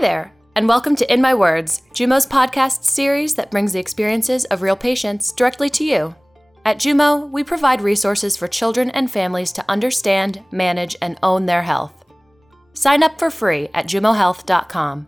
there, and welcome to In My Words, Jumo's podcast series that brings the experiences of real patients directly to you. At Jumo, we provide resources for children and families to understand, manage, and own their health. Sign up for free at jumohealth.com.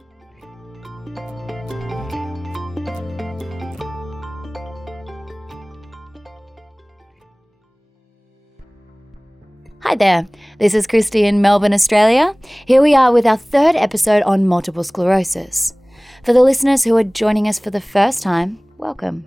Hi there, this is Christy in Melbourne, Australia. Here we are with our third episode on multiple sclerosis. For the listeners who are joining us for the first time, welcome.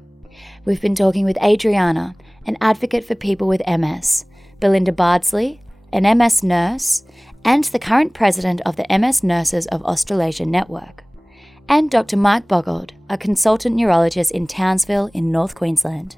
We've been talking with Adriana, an advocate for people with MS, Belinda Bardsley, an MS nurse, and the current president of the MS Nurses of Australasia Network, and Dr. Mike Boggild, a consultant neurologist in Townsville in North Queensland.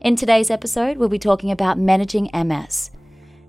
In today's episode, we'll be talking about managing MS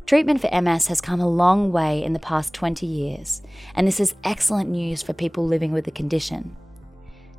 Treatment for MS has come a long way in the past 20 years, and this is excellent news for people living with the condition.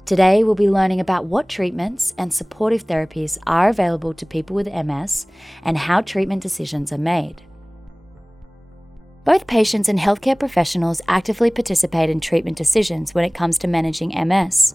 Today, we'll be learning about what treatments and supportive therapies are available to people with MS and how treatment decisions are made. Both patients and healthcare professionals actively participate in treatment decisions when it comes to managing MS.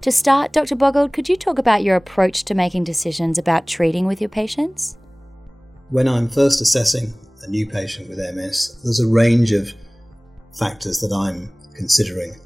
To start, Dr. Boggild, could you talk about your approach to making decisions about treating with your patients? When I'm first assessing a new patient with MS, there's a range of factors that I'm considering.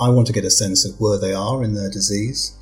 I want to get a sense of where they are in their disease,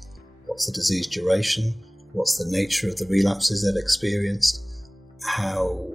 what's the disease duration, what's the nature of the relapses they've experienced, how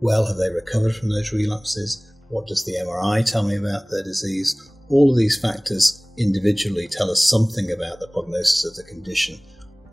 well have they recovered from those relapses, what does the MRI tell me about their disease. All of these factors individually tell us something about the prognosis of the condition,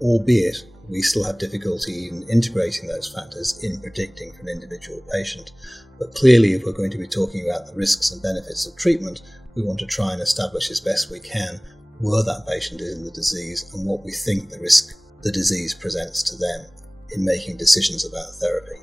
albeit we still have difficulty in integrating those factors in predicting for an individual patient. But clearly, if we're going to be talking about the risks and benefits of treatment, we want to try and establish as best we can where that patient is in the disease and what we think the risk the disease presents to them in making decisions about therapy.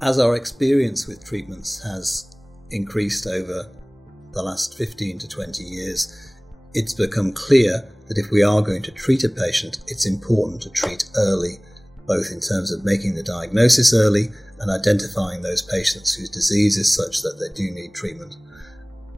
As our experience with treatments has increased over the last 15 to 20 years, it's become clear that if we are going to treat a patient, it's important to treat early, both in terms of making the diagnosis early and identifying those patients whose disease is such that they do need treatment.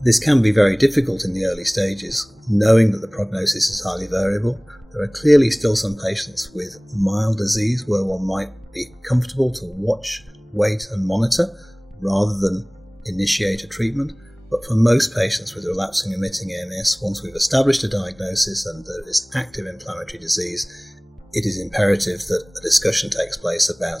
This can be very difficult in the early stages, knowing that the prognosis is highly variable. There are clearly still some patients with mild disease where one might be comfortable to watch, wait, and monitor rather than initiate a treatment. But for most patients with relapsing remitting MS, once we've established a diagnosis and there is active inflammatory disease, it is imperative that a discussion takes place about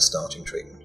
starting treatment.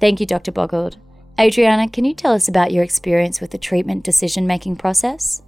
Thank you, Dr. Boggild. Adriana, can you tell us about your experience with the treatment decision making process?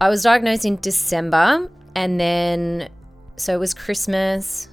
I was diagnosed in December, and then so it was Christmas.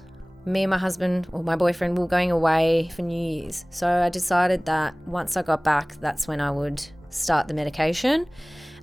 Me and my husband, or my boyfriend, were going away for New Year's. So I decided that once I got back, that's when I would start the medication.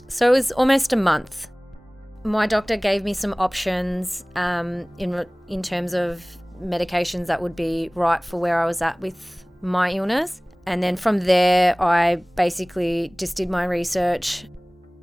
So it was almost a month. My doctor gave me some options um, in in terms of medications that would be right for where I was at with my illness. And then from there, I basically just did my research.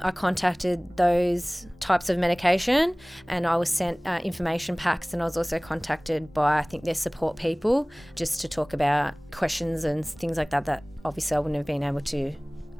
I contacted those types of medication and I was sent uh, information packs and I was also contacted by I think their support people just to talk about questions and things like that that obviously I wouldn't have been able to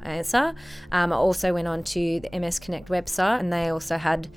answer. Um, I also went on to the MS Connect website and they also had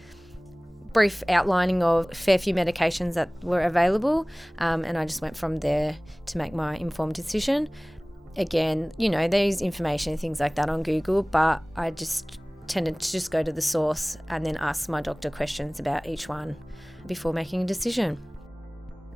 brief outlining of a fair few medications that were available um, and I just went from there to make my informed decision. Again, you know, there's information and things like that on Google, but I just tended to just go to the source and then ask my doctor questions about each one before making a decision.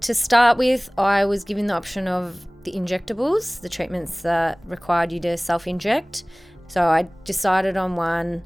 To start with, I was given the option of the injectables, the treatments that required you to self inject. So I decided on one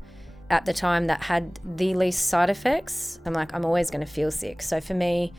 at the time that had the least side effects. I'm like, I'm always going to feel sick. So for me,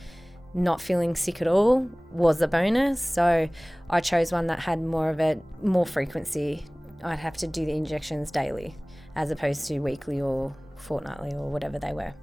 not feeling sick at all was a bonus. So I chose one that had more of a more frequency. I'd have to do the injections daily as opposed to weekly or fortnightly or whatever they were.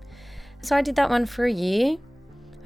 So I did that one for a year.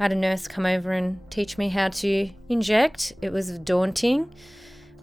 I had a nurse come over and teach me how to inject. It was daunting.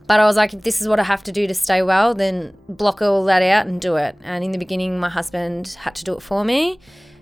But I was like, if this is what I have to do to stay well, then block all that out and do it. And in the beginning, my husband had to do it for me,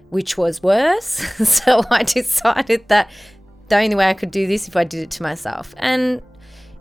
which was worse. so I decided that the only way I could do this if I did it to myself. And,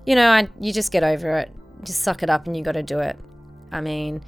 you know, I, you just get over it. Just suck it up and you got to do it. I mean,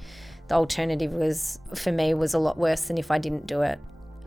the alternative was for me was a lot worse than if I didn't do it.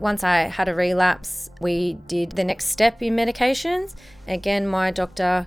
Once I had a relapse, we did the next step in medications. Again, my doctor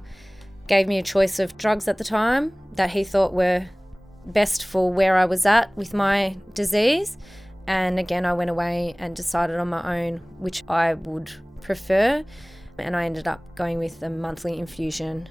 gave me a choice of drugs at the time that he thought were best for where I was at with my disease. And again, I went away and decided on my own which I would prefer. And I ended up going with a monthly infusion.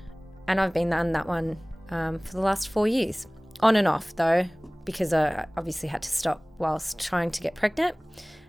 And I've been on that one um, for the last four years. On and off, though, because I obviously had to stop whilst trying to get pregnant.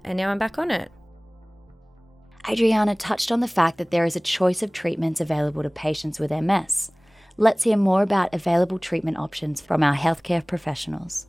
And now I'm back on it. Adriana touched on the fact that there is a choice of treatments available to patients with MS. Let's hear more about available treatment options from our healthcare professionals.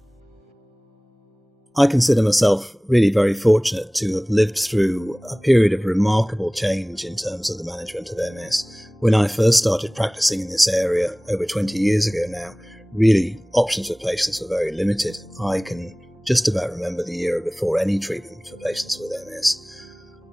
I consider myself really very fortunate to have lived through a period of remarkable change in terms of the management of MS. When I first started practicing in this area over 20 years ago now, really options for patients were very limited. I can just about remember the era before any treatment for patients with MS.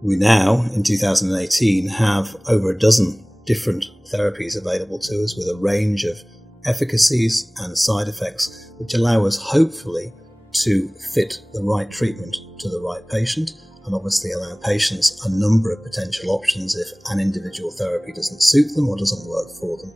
We now, in 2018, have over a dozen different therapies available to us with a range of efficacies and side effects which allow us, hopefully, to fit the right treatment to the right patient and obviously allow patients a number of potential options if an individual therapy doesn't suit them or doesn't work for them.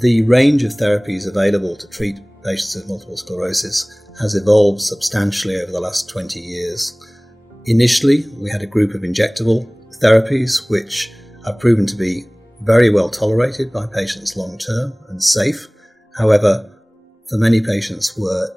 The range of therapies available to treat patients with multiple sclerosis has evolved substantially over the last 20 years. Initially, we had a group of injectable therapies which have proven to be very well tolerated by patients long term and safe. However, for many patients were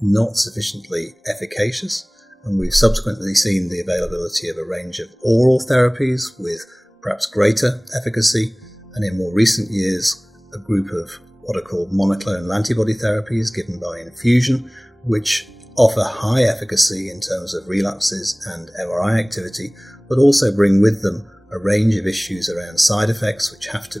not sufficiently efficacious, and we've subsequently seen the availability of a range of oral therapies with perhaps greater efficacy, and in more recent years, a group of what are called monoclonal antibody therapies given by infusion, which offer high efficacy in terms of relapses and MRI activity, but also bring with them a range of issues around side effects which have to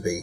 be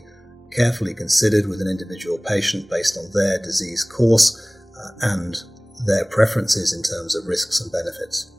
carefully considered with an individual patient based on their disease course uh, and their preferences in terms of risks and benefits.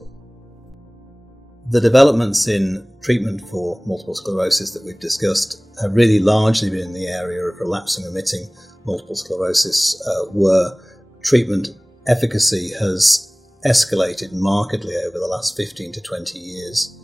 The developments in treatment for multiple sclerosis that we've discussed have really largely been in the area of relapsing remitting multiple sclerosis, uh, where treatment efficacy has escalated markedly over the last 15 to 20 years.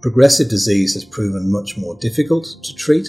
Progressive disease has proven much more difficult to treat,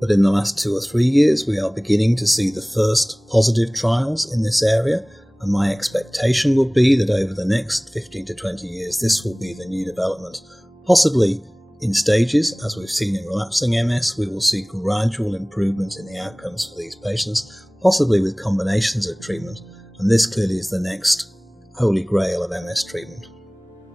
but in the last two or three years, we are beginning to see the first positive trials in this area. And my expectation will be that over the next 15 to 20 years, this will be the new development. Possibly in stages, as we've seen in relapsing MS, we will see gradual improvement in the outcomes for these patients, possibly with combinations of treatment and this clearly is the next holy grail of MS treatment.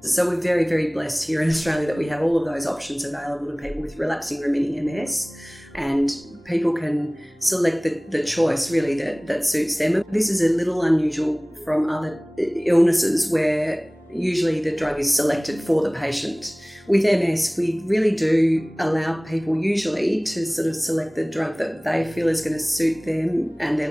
So we're very, very blessed here in Australia that we have all of those options available to people with relapsing remitting MS and people can select the, the choice really that, that suits them. This is a little unusual from other illnesses where usually the drug is selected for the patient. With MS, we really do allow people usually to sort of select the drug that they feel is going to suit them and their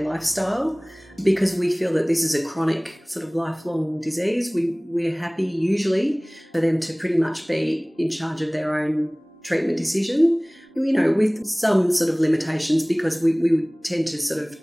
lifestyle. Because we feel that this is a chronic sort of lifelong disease we, we're happy usually for them to pretty much be in charge of their own treatment decision. You know with some sort of limitations because we, we would tend to sort of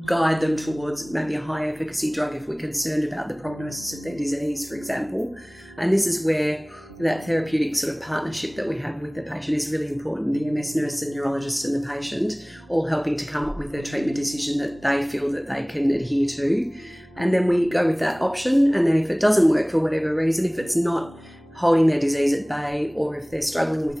guide them towards maybe a high efficacy drug if we're concerned about the prognosis of their disease for example. And this is where that therapeutic sort of partnership that we have with the patient is really important. The MS nurse and neurologist and the patient all helping to come up with a treatment decision that they feel that they can adhere to. And then we go with that option. And then if it doesn't work for whatever reason, if it's not holding their disease at bay or if they're struggling with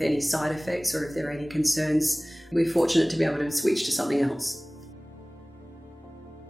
any side effects or if there are any concerns, we're fortunate to be able to switch to something else.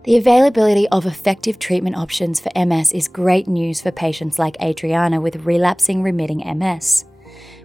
The availability of effective treatment options for MS is great news for patients like Adriana with relapsing remitting MS.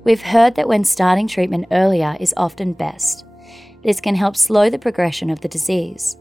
We've heard that when starting treatment earlier is often best. This can help slow the progression of the disease.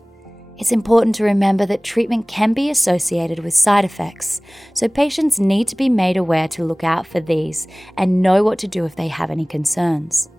It's important to remember that treatment can be associated with side effects, so patients need to be made aware to look out for these and know what to do if they have any concerns.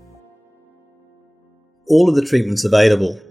All of the treatments available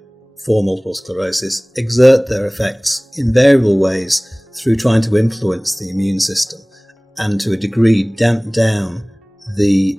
for multiple sclerosis exert their effects in variable ways through trying to influence the immune system and to a degree damp down the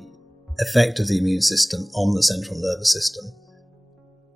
effect of the immune system on the central nervous system.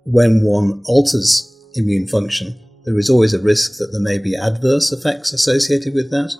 When one alters immune function, there is always a risk that there may be adverse effects associated with that.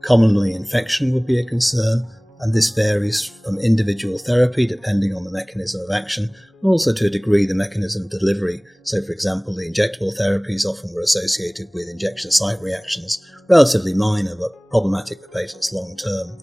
Commonly, infection would be a concern, and this varies from individual therapy depending on the mechanism of action, and also to a degree the mechanism of delivery. So, for example, the injectable therapies often were associated with injection site reactions, relatively minor but problematic for patients long term.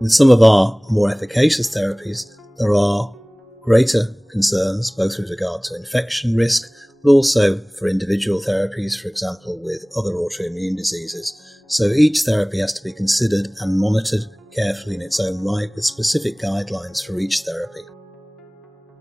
With some of our more efficacious therapies, there are greater concerns both with regard to infection risk, but also for individual therapies, for example, with other autoimmune diseases. So each therapy has to be considered and monitored carefully in its own right with specific guidelines for each therapy.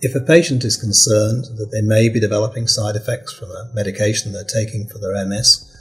If a patient is concerned that they may be developing side effects from a medication they're taking for their MS,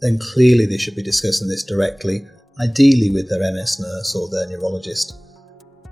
then clearly they should be discussing this directly, ideally with their MS nurse or their neurologist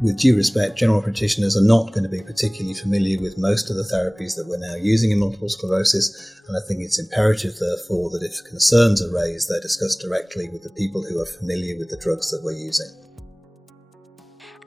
with due respect, general practitioners are not going to be particularly familiar with most of the therapies that we're now using in multiple sclerosis, and I think it's imperative, therefore, that if concerns are raised, they're discussed directly with the people who are familiar with the drugs that we're using.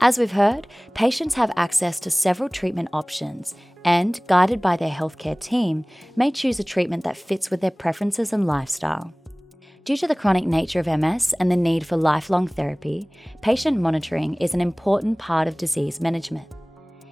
As we've heard, patients have access to several treatment options and, guided by their healthcare team, may choose a treatment that fits with their preferences and lifestyle. Due to the chronic nature of MS and the need for lifelong therapy, patient monitoring is an important part of disease management.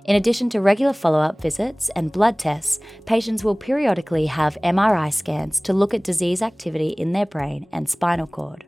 In addition to regular follow up visits and blood tests, patients will periodically have MRI scans to look at disease activity in their brain and spinal cord.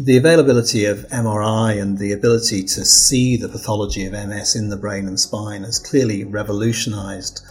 The availability of MRI and the ability to see the pathology of MS in the brain and spine has clearly revolutionised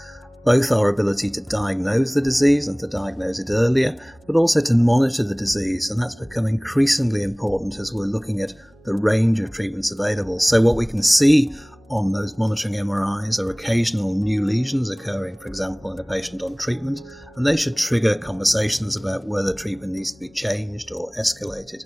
both our ability to diagnose the disease and to diagnose it earlier, but also to monitor the disease. And that's become increasingly important as we're looking at the range of treatments available. So, what we can see on those monitoring MRIs are occasional new lesions occurring, for example, in a patient on treatment, and they should trigger conversations about whether treatment needs to be changed or escalated.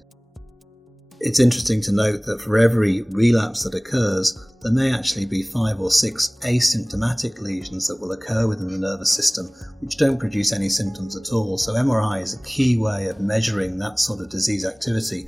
It's interesting to note that for every relapse that occurs, there may actually be five or six asymptomatic lesions that will occur within the nervous system which don't produce any symptoms at all. So, MRI is a key way of measuring that sort of disease activity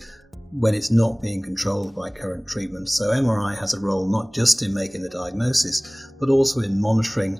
when it's not being controlled by current treatment. So, MRI has a role not just in making the diagnosis, but also in monitoring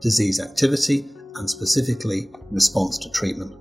disease activity and specifically response to treatment.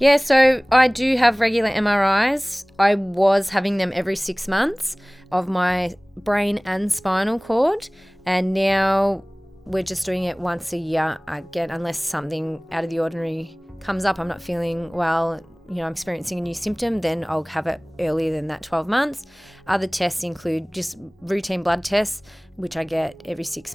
Yeah, so I do have regular MRIs. I was having them every six months of my brain and spinal cord, and now we're just doing it once a year again, unless something out of the ordinary comes up. I'm not feeling well, you know, I'm experiencing a new symptom, then I'll have it earlier than that 12 months. Other tests include just routine blood tests, which I get every six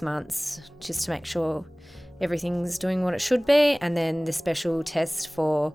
months just to make sure everything's doing what it should be, and then the special test for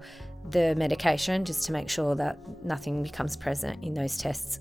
the medication just to make sure that nothing becomes present in those tests.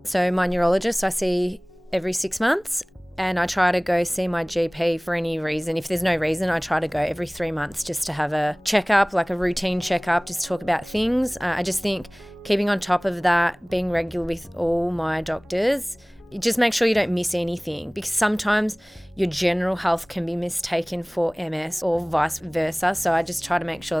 So, my neurologist I see every six months, and I try to go see my GP for any reason. If there's no reason, I try to go every three months just to have a checkup, like a routine checkup, just talk about things. Uh, I just think keeping on top of that, being regular with all my doctors, just make sure you don't miss anything because sometimes your general health can be mistaken for MS or vice versa. So I just try to make sure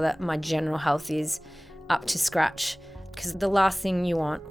that my general health is up to scratch because the last thing you want,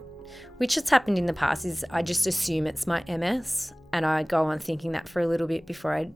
which has happened in the past, is I just assume it's my MS and I go on thinking that for a little bit before I,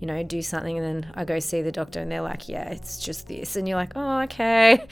you know, do something and then I go see the doctor and they're like, yeah, it's just this. And you're like, oh, okay.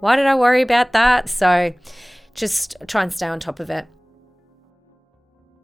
Why did I worry about that? So just try and stay on top of it.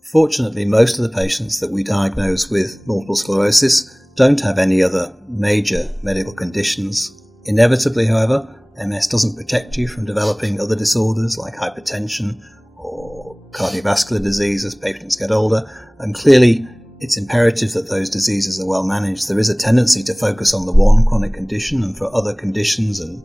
Fortunately, most of the patients that we diagnose with multiple sclerosis don't have any other major medical conditions. Inevitably, however, MS doesn't protect you from developing other disorders like hypertension or cardiovascular disease as patients get older, and clearly it's imperative that those diseases are well managed. There is a tendency to focus on the one chronic condition and for other conditions and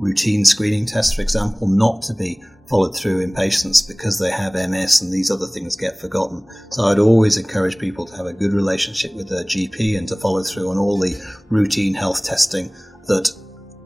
routine screening tests, for example, not to be followed through in patients because they have MS and these other things get forgotten. So I'd always encourage people to have a good relationship with their GP and to follow through on all the routine health testing that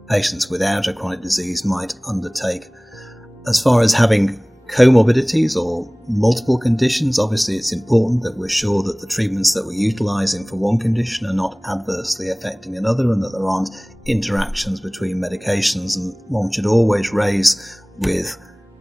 patients without a chronic disease might undertake. As far as having comorbidities or multiple conditions, obviously it's important that we're sure that the treatments that we're utilizing for one condition are not adversely affecting another and that there aren't interactions between medications. And one should always raise with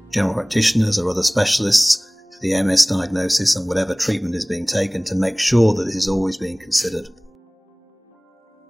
general practitioners or other specialists the MS diagnosis and whatever treatment is being taken to make sure that this is always being considered.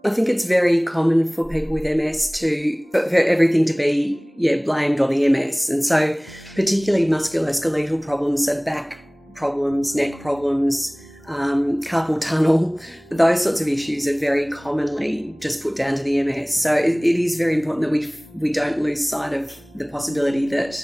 I think it's very common for people with MS to for everything to be yeah blamed on the MS, and so particularly musculoskeletal problems, so back problems, neck problems, um, carpal tunnel, those sorts of issues are very commonly just put down to the MS. So it, it is very important that we we don't lose sight of the possibility that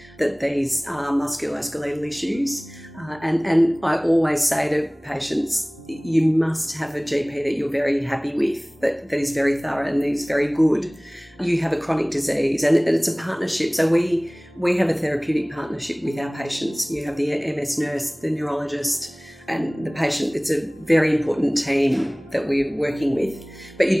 that these are musculoskeletal issues. Uh, and and I always say to patients you must have a GP that you're very happy with, that, that is very thorough and is very good. You have a chronic disease, and, and it's a partnership. So we we have a therapeutic partnership with our patients. You have the MS nurse, the neurologist, and the patient. It's a very important team that we're working with. But your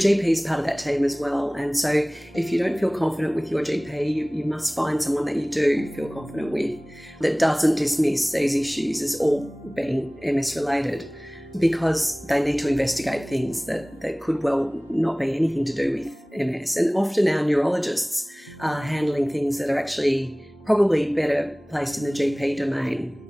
GP is part of that team as well. And so if you don't feel confident with your GP, you, you must find someone that you do feel confident with that doesn't dismiss these issues as all being MS related because they need to investigate things that, that could well not be anything to do with MS. And often our neurologists are handling things that are actually probably better placed in the GP domain.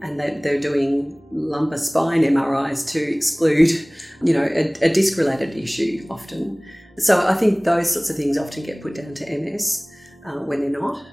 And they're doing lumbar spine MRIs to exclude, you know, a, a disc related issue often. So I think those sorts of things often get put down to MS uh, when they're not.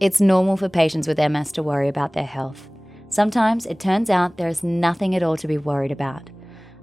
It's normal for patients with MS to worry about their health. Sometimes it turns out there is nothing at all to be worried about.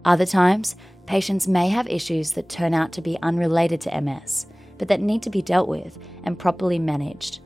Other times, patients may have issues that turn out to be unrelated to MS, but that need to be dealt with and properly managed.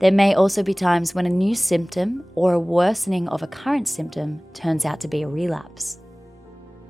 There may also be times when a new symptom or a worsening of a current symptom turns out to be a relapse.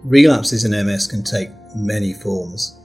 Relapses in MS can take many forms.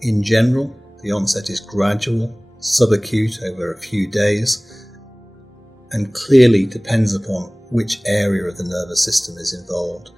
In general, the onset is gradual, subacute over a few days, and clearly depends upon which area of the nervous system is involved.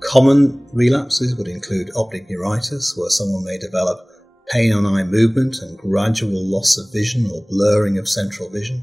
Common relapses would include optic neuritis, where someone may develop pain on eye movement and gradual loss of vision or blurring of central vision.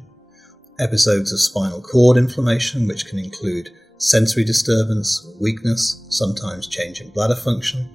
Episodes of spinal cord inflammation, which can include sensory disturbance, weakness, sometimes change in bladder function,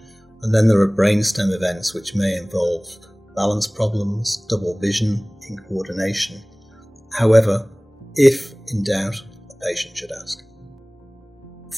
and then there are brainstem events which may involve balance problems, double vision, incoordination. However, if in doubt, a patient should ask.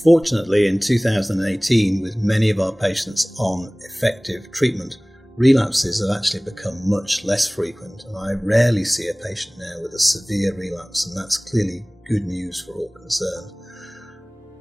Fortunately, in 2018, with many of our patients on effective treatment, relapses have actually become much less frequent, and I rarely see a patient now with a severe relapse, and that's clearly good news for all concerned.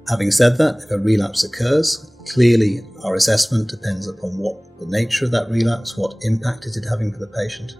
Having said that, if a relapse occurs, clearly our assessment depends upon what the nature of that relapse, what impact is it having for the patient.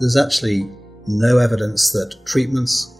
There's actually no evidence that treatments,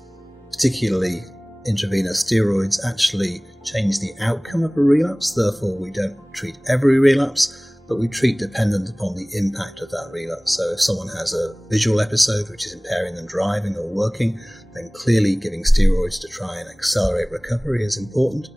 particularly intravenous steroids actually change the outcome of a relapse. Therefore, we don't treat every relapse, but we treat dependent upon the impact of that relapse. So, if someone has a visual episode which is impairing them driving or working, then clearly giving steroids to try and accelerate recovery is important.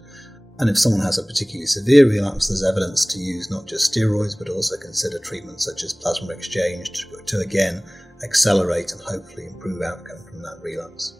And if someone has a particularly severe relapse, there's evidence to use not just steroids, but also consider treatments such as plasma exchange to, to again accelerate and hopefully improve outcome from that relapse.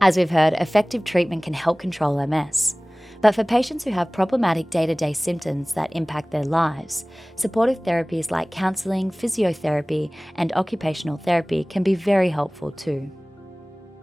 As we've heard, effective treatment can help control MS. But for patients who have problematic day to day symptoms that impact their lives, supportive therapies like counselling, physiotherapy, and occupational therapy can be very helpful too.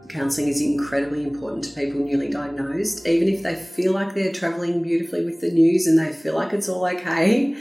Counselling is incredibly important to people newly diagnosed, even if they feel like they're travelling beautifully with the news and they feel like it's all okay.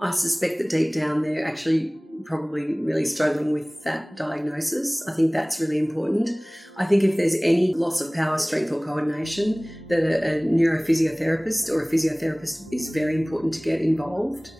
I suspect that deep down they're actually probably really struggling with that diagnosis. I think that's really important. I think if there's any loss of power, strength, or coordination, that a, a neurophysiotherapist or a physiotherapist is very important to get involved.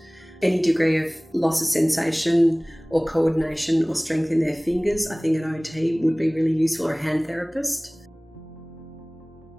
Any degree of loss of sensation or coordination or strength in their fingers, I think an OT would be really useful or a hand therapist.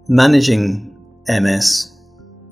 Managing MS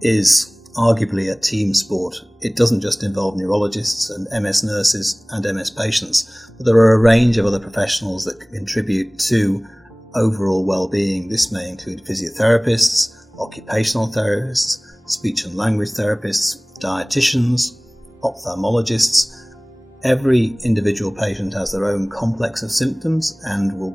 is arguably a team sport. It doesn't just involve neurologists and MS nurses and MS patients, but there are a range of other professionals that can contribute to overall well-being. This may include physiotherapists, occupational therapists, speech and language therapists, dietitians, ophthalmologists. Every individual patient has their own complex of symptoms and will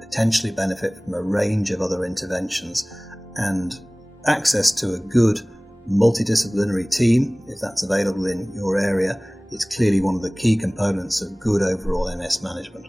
potentially benefit from a range of other interventions and access to a good multidisciplinary team, if that's available in your area, is clearly one of the key components of good overall MS management.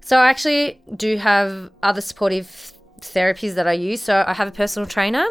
So I actually do have other supportive therapies that I use. So I have a personal trainer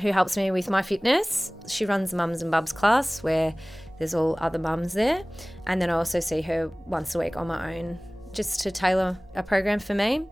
who helps me with my fitness. She runs Mums and Bubs class where there's all other mums there. And then I also see her once a week on my own just to tailor a program for me.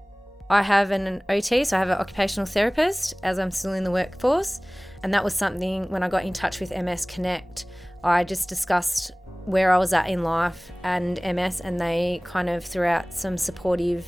I have an OT, so I have an occupational therapist as I'm still in the workforce. And that was something when I got in touch with MS Connect, I just discussed where I was at in life and MS, and they kind of threw out some supportive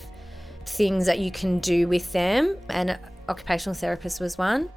things that you can do with them. And occupational therapist was one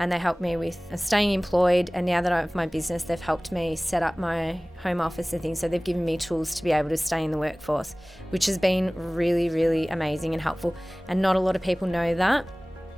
and they helped me with staying employed. And now that I have my business, they've helped me set up my home office and things. So they've given me tools to be able to stay in the workforce, which has been really, really amazing and helpful. And not a lot of people know that.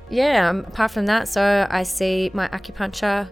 Yeah, um, apart from that, so I see my acupuncture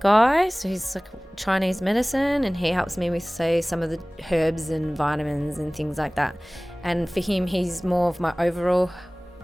guy. So he's like Chinese medicine and he helps me with, say, some of the herbs and vitamins and things like that. And for him, he's more of my overall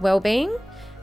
well being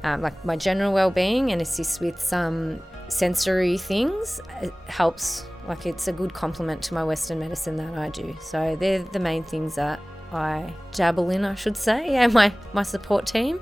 um, like my general well-being and assists with some sensory things it helps like it's a good complement to my western medicine that i do. So they're the main things that i dabble in i should say and my, my support team.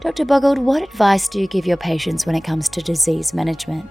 Dr boggild what advice do you give your patients when it comes to disease management?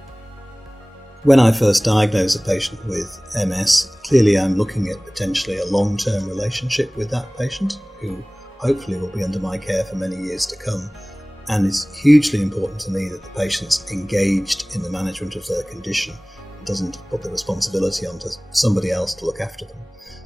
When I first diagnose a patient with MS, clearly I'm looking at potentially a long term relationship with that patient who hopefully will be under my care for many years to come. And it's hugely important to me that the patient's engaged in the management of their condition, doesn't put the responsibility onto somebody else to look after them.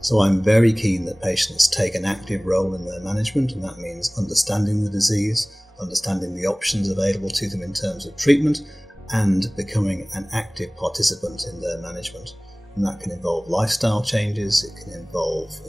So I'm very keen that patients take an active role in their management, and that means understanding the disease, understanding the options available to them in terms of treatment, and becoming an active participant in their management. And that can involve lifestyle changes, it can involve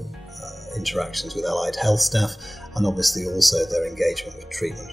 Uh, interactions with allied health staff, and obviously also their engagement with treatment.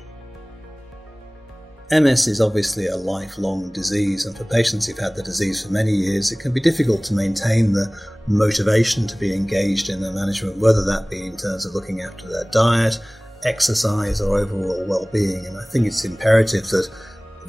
MS is obviously a lifelong disease, and for patients who've had the disease for many years, it can be difficult to maintain the motivation to be engaged in their management, whether that be in terms of looking after their diet, exercise, or overall well-being. And I think it's imperative that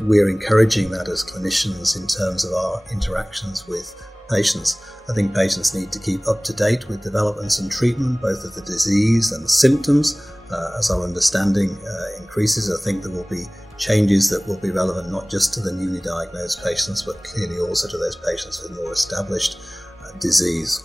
we're encouraging that as clinicians in terms of our interactions with patients. I think patients need to keep up to date with developments and treatment, both of the disease and the symptoms. Uh, as our understanding uh, increases, I think there will be changes that will be relevant not just to the newly diagnosed patients, but clearly also to those patients with more established uh, disease.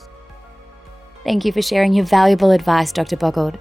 Thank you for sharing your valuable advice, Dr. Boggild.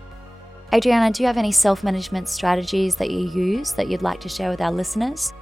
Adriana, do you have any self management strategies that you use that you'd like to share with our listeners?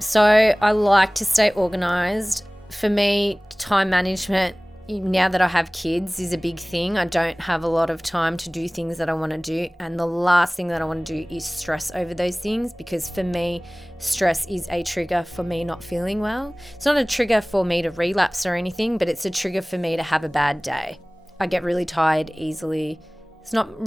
So, I like to stay organized for me, time management now that I have kids is a big thing. I don't have a lot of time to do things that I want to do. And the last thing that I want to do is stress over those things because for me, stress is a trigger for me not feeling well. It's not a trigger for me to relapse or anything, but it's a trigger for me to have a bad day. I get really tired easily. It's not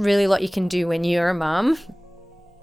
really a lot you can do when you're a mum,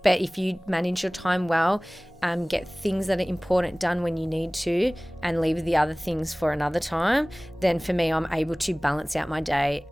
but if you manage your time well, um, get things that are important done when you need to, and leave the other things for another time, then for me, I'm able to balance out my day.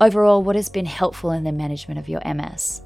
Overall, what has been helpful in the management of your MS?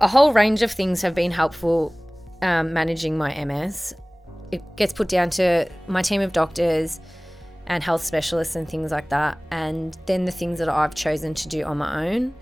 A whole range of things have been helpful um, managing my MS. It gets put down to my team of doctors and health specialists and things like that, and then the things that I've chosen to do on my own.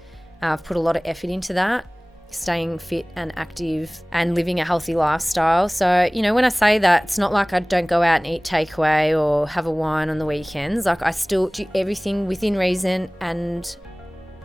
I've put a lot of effort into that staying fit and active and living a healthy lifestyle. So, you know, when I say that, it's not like I don't go out and eat takeaway or have a wine on the weekends. Like, I still do everything within reason and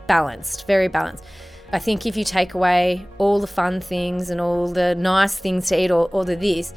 balanced, very balanced. I think if you take away all the fun things and all the nice things to eat or, or the this,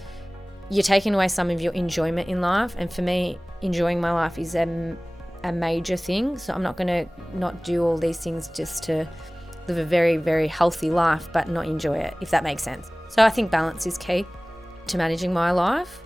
you're taking away some of your enjoyment in life. And for me, enjoying my life is a, a major thing. So I'm not going to not do all these things just to live a very, very healthy life but not enjoy it, if that makes sense. So I think balance is key to managing my life.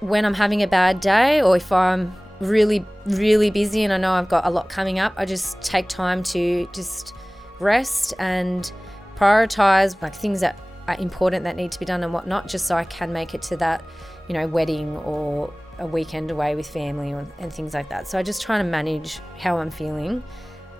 When I'm having a bad day or if I'm really, really busy and I know I've got a lot coming up, I just take time to just rest and prioritize like things that are important that need to be done and whatnot, just so I can make it to that, you know, wedding or a weekend away with family or, and things like that. So I just try to manage how I'm feeling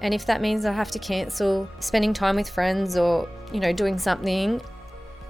and if that means I have to cancel spending time with friends or, you know, doing something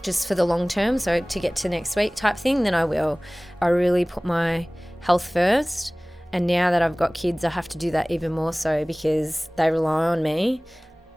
just for the long term, so to get to next week type thing, then I will. I really put my health first. And now that I've got kids, I have to do that even more so because they rely on me.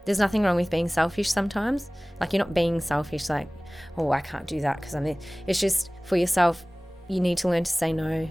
There's nothing wrong with being selfish sometimes. Like, you're not being selfish, like, oh, I can't do that because I'm. It's just for yourself. You need to learn to say no,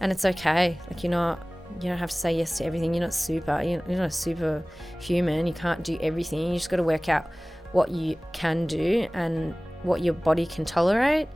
and it's okay. Like you're not. You don't have to say yes to everything. You're not super. You're not a super human. You can't do everything. You just got to work out what you can do and what your body can tolerate.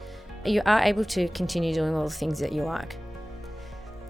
You are able to continue doing all the things that you like.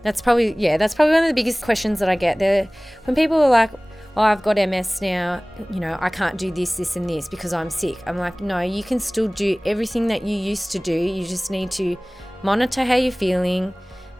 That's probably yeah. That's probably one of the biggest questions that I get there when people are like, "Oh, I've got MS now. You know, I can't do this, this, and this because I'm sick." I'm like, "No, you can still do everything that you used to do. You just need to monitor how you're feeling,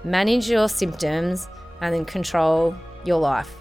manage your symptoms, and then control your life."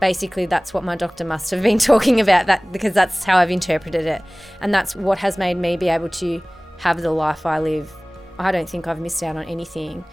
Basically, that's what my doctor must have been talking about. That because that's how I've interpreted it, and that's what has made me be able to have the life I live. I don't think I've missed out on anything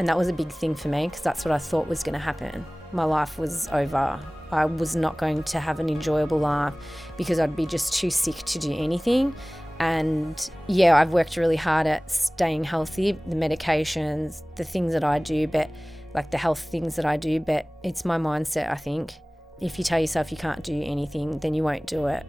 and that was a big thing for me because that's what I thought was going to happen. My life was over. I was not going to have an enjoyable life because I'd be just too sick to do anything. And yeah, I've worked really hard at staying healthy, the medications, the things that I do, but like the health things that I do, but it's my mindset, I think. If you tell yourself you can't do anything, then you won't do it.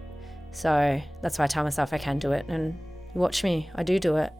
So that's why I tell myself I can do it. And watch me, I do do it.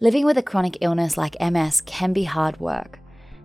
Living with a chronic illness like MS can be hard work,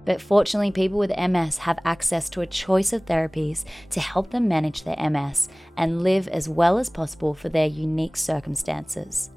but fortunately, people with MS have access to a choice of therapies to help them manage their MS and live as well as possible for their unique circumstances.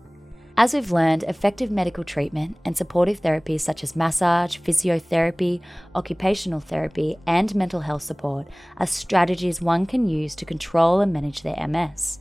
As we've learned, effective medical treatment and supportive therapies such as massage, physiotherapy, occupational therapy, and mental health support are strategies one can use to control and manage their MS.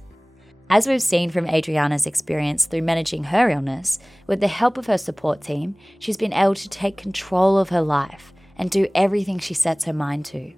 As we've seen from Adriana's experience through managing her illness, with the help of her support team, she's been able to take control of her life and do everything she sets her mind to.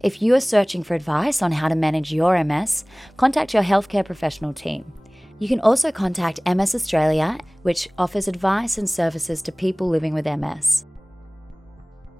If you are searching for advice on how to manage your MS, contact your healthcare professional team. You can also contact MS Australia, which offers advice and services to people living with MS.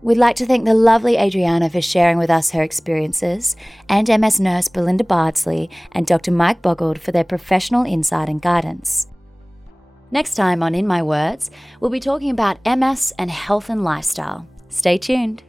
We'd like to thank the lovely Adriana for sharing with us her experiences, and MS nurse Belinda Bardsley and Dr. Mike Boggild for their professional insight and guidance. Next time on In My Words, we'll be talking about MS and health and lifestyle. Stay tuned.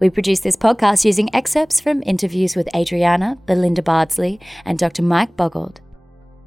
We produce this podcast using excerpts from interviews with Adriana, Belinda Bardsley, and Dr. Mike Boggild.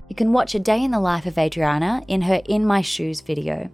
You can watch a day in the life of Adriana in her In My Shoes video.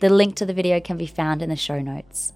The link to the video can be found in the show notes.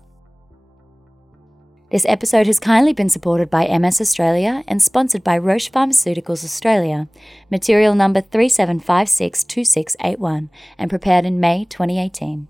This episode has kindly been supported by MS Australia and sponsored by Roche Pharmaceuticals Australia, material number 37562681, and prepared in May 2018.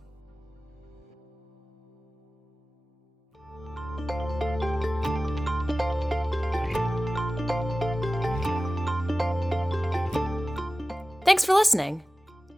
Thanks for listening.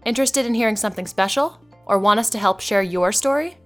Interested in hearing something special? Or want us to help share your story?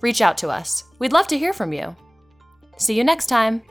Reach out to us. We'd love to hear from you. See you next time.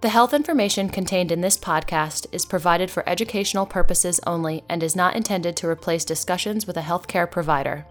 The health information contained in this podcast is provided for educational purposes only and is not intended to replace discussions with a healthcare provider.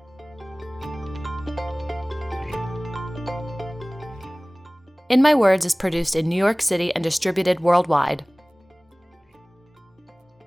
In My Words is produced in New York City and distributed worldwide.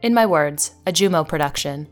In My Words, a Jumo production.